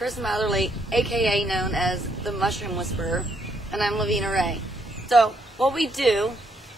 Chris Matherly, aka known as the Mushroom Whisperer, and I'm Levena Rae. So, what we do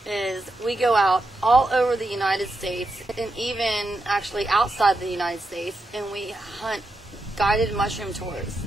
is we go out all over the United States and even actually outside the United States and we hunt guided mushroom tours.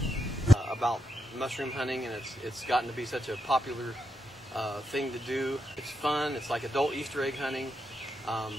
uh, about mushroom hunting, and it's it's gotten to be such a popular uh, thing to do. It's fun. It's like adult Easter egg hunting, um,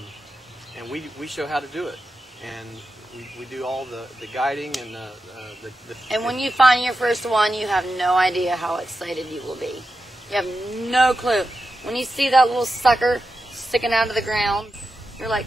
and we we show how to do it, and we, we do all the, the guiding and the, uh, the, the And when you find your first one, you have no idea how excited you will be. You have no clue. When you see that little sucker sticking out of the ground, you're like,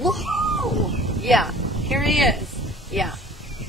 whoa! Yeah, here he is. Yeah.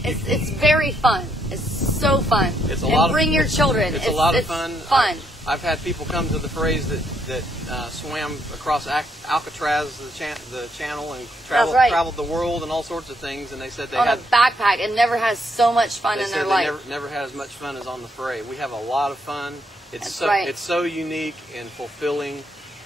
It's, it's very fun. It's so fun. It's a and lot of- bring your children. It's, a lot of fun. Fun. I, I've had people come to the forays that that uh, swam across Alcatraz, the, chan- the channel, and traveled right. traveled the world and all sorts of things. And they said they on had a backpack and never has so much fun they in their life. never never had as much fun as on the foray. We have a lot of fun. It's That's so right. it's so unique and fulfilling.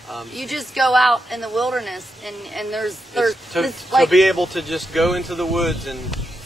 Um, You just go out in the wilderness and, and there's there's to, this, to be able to just go into the woods and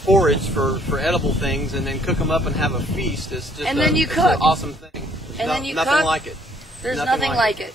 forage for, for edible things and then cook them up and have a feast is just And a, then you cook. an awesome thing. And no- then you nothing cook. like it. There's Nothing nothing, like like it.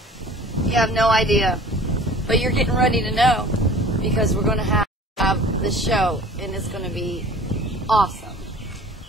You have no idea. But you're getting ready to know because we're going to have, have the show and it's going to be awesome.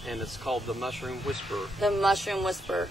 And it's called the Mushroom Whisperer. The Mushroom Whisper.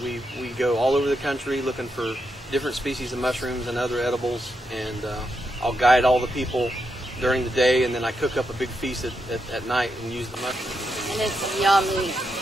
We we go all over the country looking for different species of mushrooms and other edibles, and uh, I'll guide all the people during the day, and then I cook up a big feast at, at, at night and use the mushrooms. And it's yummy.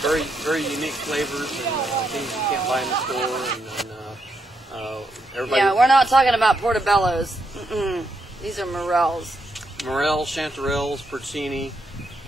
Very very unique flavors and uh, things you can't buy in the store, and, and uh, uh, everybody. Yeah, we're not talking about portobellos. Mm-mm. These are morels. morels, chanterelles, porcini,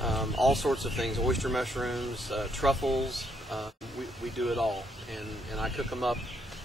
um, all sorts of things, oyster mushrooms, uh, truffles. Uh, we, we do it all, and, and I cook them up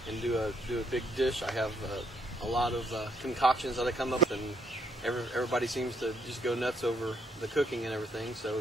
and do a do a big dish. I have uh, a lot of uh, concoctions that I come up, and every, everybody seems to just go nuts over the cooking and everything. So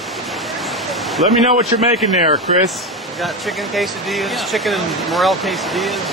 Let me know what you're making there, Chris. we got chicken quesadillas, chicken and morel quesadillas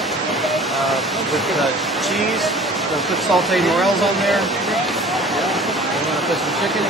uh, with uh, cheese. Gonna put sauteed morels on there. I'm gonna put some chicken.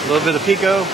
A little bit of pico.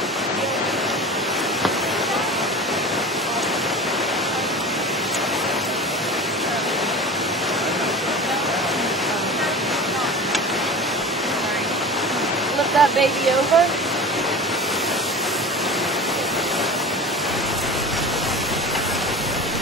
Flip that baby over.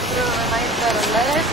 Put it on a nice bed of lettuce.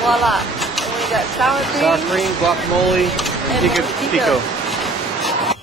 Voila. And we got sour cream. Sour cream, guacamole, and And pico. pico. pico.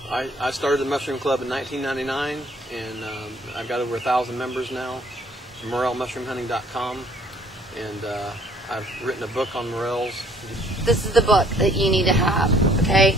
I, I started the Mushroom Club in 1999, and um, I've got over a thousand members now. MorelMushroomHunting.com, and uh, I've written a book on morels. This is the book that you need to have, okay?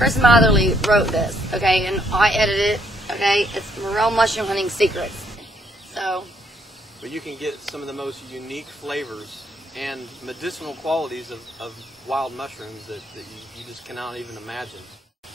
Chris Matherly wrote this, okay, and I edited it, okay? It's Morel Mushroom Hunting Secrets. So, But you can get some of the most unique flavors and medicinal qualities of, of wild mushrooms that, that you, you just cannot even imagine.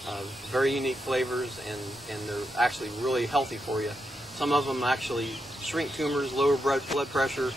Uh, very unique flavors, and, and they're actually really healthy for you. Some of them actually shrink tumors, lower blood blood pressure,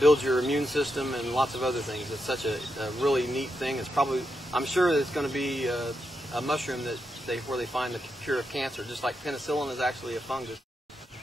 build your immune system, and lots of other things. It's such a, a really neat thing. It's probably, I'm sure it's going to be uh, a mushroom that they where they find the cure of cancer, just like penicillin is actually a fungus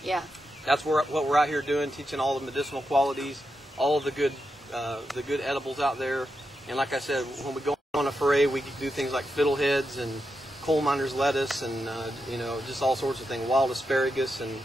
yeah. that's where, what we're out here doing, teaching all the medicinal qualities, all of the good, uh, the good edibles out there. And like I said, when we go on a foray, we do things like fiddleheads and coal miner's lettuce, and uh, you know, just all sorts of things, wild asparagus, and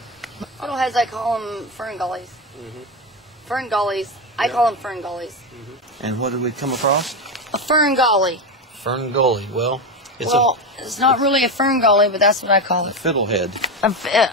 Fiddleheads, I call them fern gullies. Mm -hmm. Fern gullies. I Yeah. call them fern gullies. Mm -hmm. and what did we come across? A fern gully. Fern gully. Well, it's well, it's not really a fern gully, but that's what I call a it. fiddlehead. a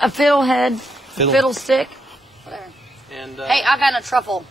fiddlehead, Fiddle- fiddlestick. Whatever. And uh, Hey, I found a truffle.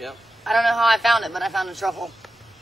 yep, I don't know how I found it, but I found a truffle.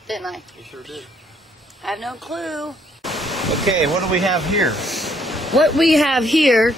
Didn't I? you sure did. I have no clue. Okay, what do we have here? What we have here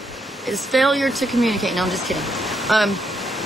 is failure to communicate. No, I'm just kidding. Um,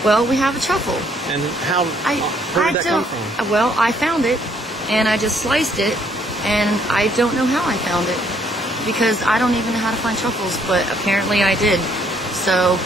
well, we have a truffle. And how? I, where I did that come don't. from? Well, I found it, and I just sliced it, and I don't know how I found it because I don't even know how to find truffles, but apparently I did. So,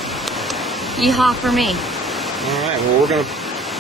yeehaw for me. All right. Well, we're gonna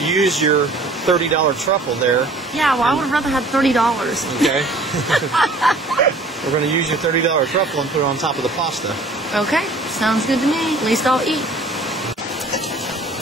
use your thirty dollar truffle there. Yeah, well, I would have rather had thirty dollars. Okay. We're going to use your thirty dollar truffle and put it on top of the pasta. Okay, sounds good to me. At least I'll eat.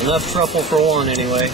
Enough truffle for one, anyway.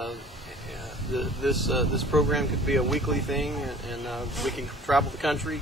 Uh, yeah, th- this uh, this program could be a weekly thing, and, and uh, we can travel the country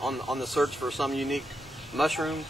on on the search for some unique mushroom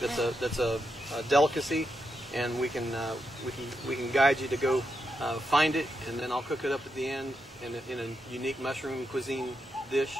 that's a that's a, a delicacy, and we can uh, we can we can guide you to go uh, find it, and then I'll cook it up at the end in a, in a unique mushroom cuisine dish.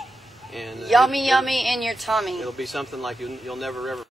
And Yummy, it- yummy in your tummy. It'll be something like you'll, you'll never ever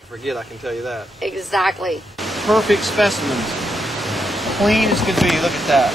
forget. I can tell you that. Exactly. Perfect specimens, clean as could be. Look at that,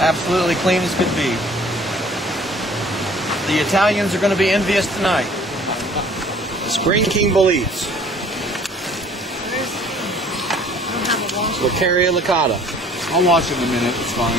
absolutely clean as could be. The Italians are going to be envious tonight. Spring King Boletes, Laccaria laccata, I'll watch it in a minute. It's fine.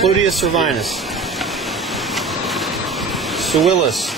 Pluteus cervinus, Suillus,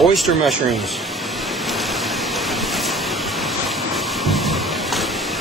oyster mushrooms,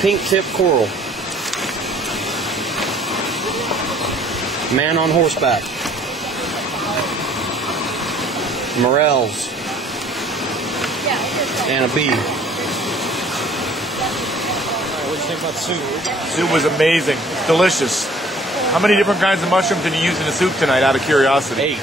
pink tip coral, man on horseback, morels, and a bee. What do you think about soup? Soup was amazing. It's delicious. How many different kinds of mushrooms did you use in the soup tonight? Out of curiosity. Eight.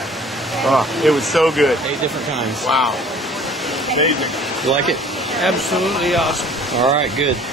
Oh, it was so good. Eight different kinds. Wow. Amazing. You like it? Absolutely awesome. All right, good.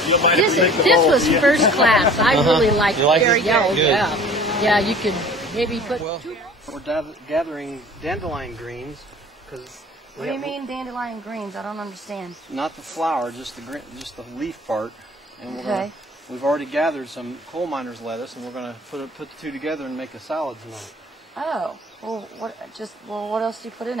You This, if we make the this bowl? was Yeah. first class. I uh-huh. really liked You like it. it? Yeah, oh, Good. yeah. Yeah, you could maybe put Well, two we're gath- gathering dandelion greens because What do you mean dandelion greens? I don't understand. Not the flower, just the gre- just the leaf part. And we're Okay. gonna, we've already gathered some coal miner's lettuce, and we're gonna put it, put the two together and make a salad tonight. Oh, well, what? Just well, what else do you put in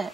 it?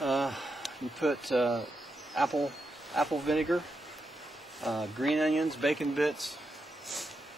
Uh, you put uh, apple apple vinegar, uh, green onions, bacon bits,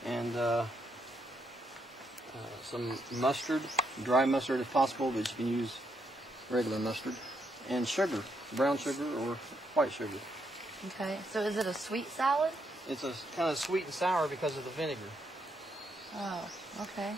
and uh, uh, some mustard, dry mustard if possible, but you can use regular mustard, and sugar, brown sugar or white sugar. Okay, so is it a sweet salad? It's a kind of sweet and sour because of the vinegar. Oh, okay.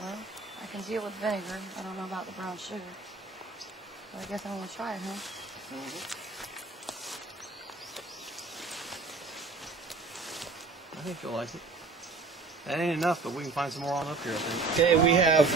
Well, I can deal with vinegar. I don't know about the brown sugar. But I guess I'm gonna try it, huh? I think you'll like it. That ain't enough, but we can find some more on up here. I think. Okay, we have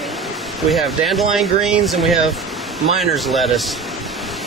we have dandelion greens and we have miner's lettuce.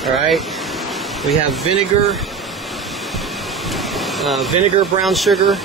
All right, we have vinegar, uh, vinegar, brown sugar,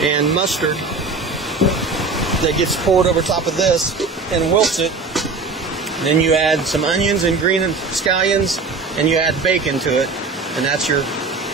and mustard that gets poured over top of this and wilts it. Then you add some onions and green scallions, and you add bacon to it, and that's your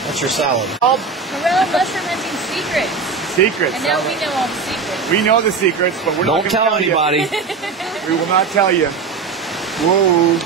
that's your salad. All Morel mushroom hunting secrets. Secrets. And now we know all the secrets. We know the secrets, but we're not Don't gonna tell anybody. You. We will not tell you. Whoa.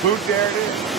Food there it is.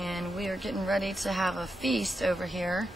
And we are getting ready to have a feast over here.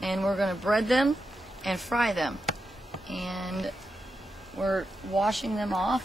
And we're going to bread them and fry them. And we're washing them off,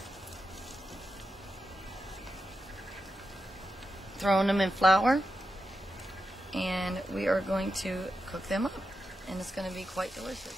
throwing them in flour, and we are going to cook them up. And it's going to be quite delicious.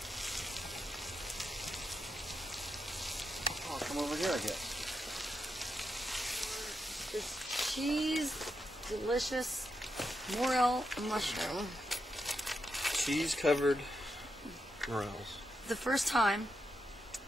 Oh, come over here, I guess. This cheese, delicious morel mushroom. Cheese covered morels. the first time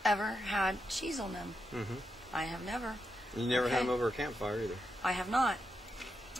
ever had cheese on them. Mm-hmm. I have never. You never had them over a campfire either. I have not.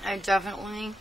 I definitely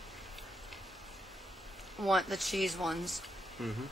want the cheese ones. Mm-hmm.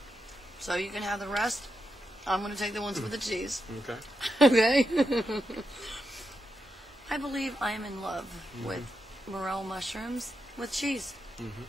So you can have the rest. I'm going to take the ones with the cheese. Okay. Okay. I believe I am in love Mm-hmm. with morel mushrooms with cheese. Mhm.